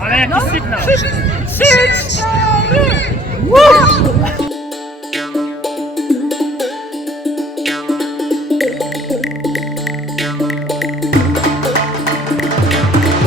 Ale jaki sygnał? Trzy, cztery!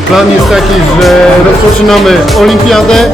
Plan jest taki, że rozpoczynamy olimpiadę.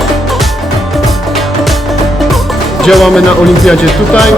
Działamy na olimpiadzie tutaj.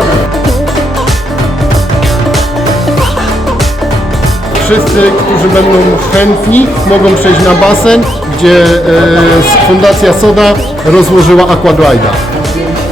Wszyscy, którzy będą chętni, mogą przejść na basen, gdzie e, Fundacja Soda rozłożyła Aquaglide'a.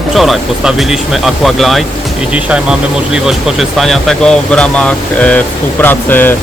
Wczoraj postawiliśmy Aquaglide i dzisiaj mamy możliwość korzystania tego w ramach e, współpracy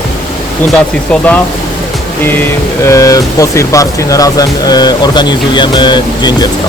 Fundacji Soda i e, Bosir Barcin razem e, organizujemy Dzień Dziecka.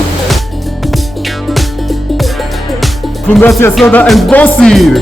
Fundacja Soda and Bosir!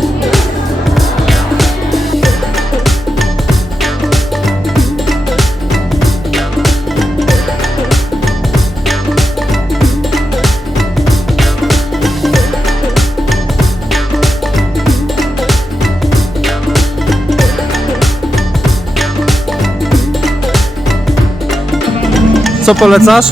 Co polecasz?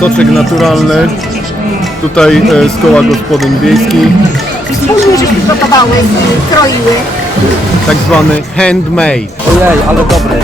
Soczek naturalny. Tutaj e, z koła gospodyń wiejskich. Wspólnie żeśmy gotowały, kroiły. Tak zwany handmade. Ojej, ale dobre.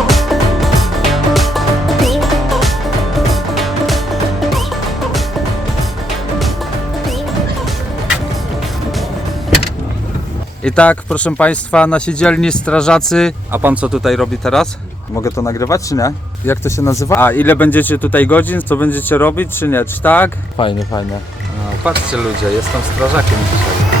I tak, proszę Państwa, nasi dzielni strażacy. A Pan co tutaj robi teraz? Mogę to nagrywać, czy nie? Jak to się nazywa? A ile będziecie tutaj godzin? Co będziecie robić, czy nie? Czy tak? Fajnie, fajnie. No, patrzcie ludzie, jestem strażakiem dzisiaj.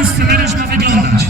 Ten scenariusz ma wyglądać.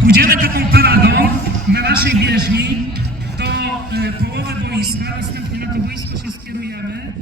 Pójdziemy taką paradą na naszej bieżni do e, połowy boiska, następnie na to boisko się skierujemy.